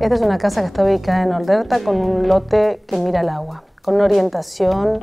Esta es una casa que está ubicada en Orderta con un lote que mira al agua, con una orientación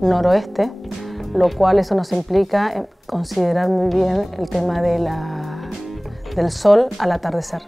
noroeste, lo cual eso nos implica eh, considerar muy bien el tema de la, del sol al atardecer.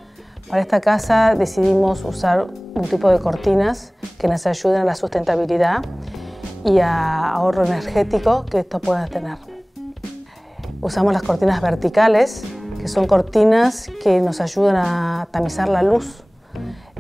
Para esta casa decidimos usar un tipo de cortinas que nos ayuden a la sustentabilidad y a ahorro energético que esto pueda tener. Usamos las cortinas verticales, que son cortinas que nos ayudan a tamizar la luz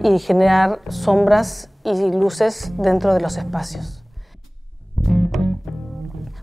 y generar sombras y luces dentro de los espacios.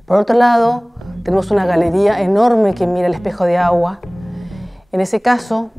Por otro lado, tenemos una galería enorme que mira el espejo de agua. En ese caso,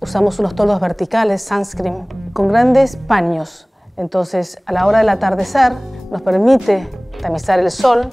usamos unos toldos verticales, sunscreen, con grandes paños. Entonces, a la hora del atardecer, nos permite tamizar el sol.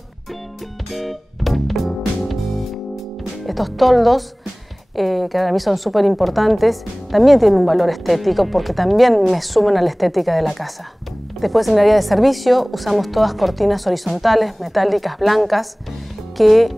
Estos toldos eh, que para mí son súper importantes, también tienen un valor estético porque también me suman a la estética de la casa. Después en el área de servicio usamos todas cortinas horizontales, metálicas, blancas, que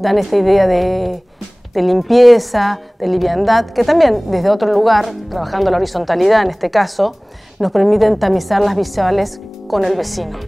dan esta idea de, de limpieza, de liviandad, que también desde otro lugar, trabajando la horizontalidad en este caso, nos permiten tamizar las visuales con el vecino.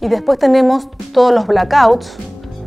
Y después tenemos todos los blackouts,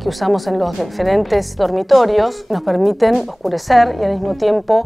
que usamos en los diferentes dormitorios nos permiten oscurecer y al mismo tiempo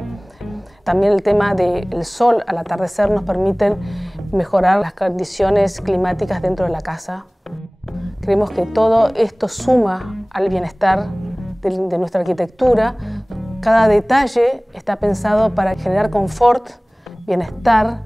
también el tema del sol al atardecer nos permiten mejorar las condiciones climáticas dentro de la casa. Creemos que todo esto suma al bienestar de, nuestra arquitectura. Cada detalle está pensado para generar confort, bienestar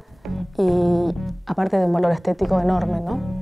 y aparte de un valor estético enorme. ¿no?